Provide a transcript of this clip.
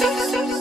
Sus, sus, sus.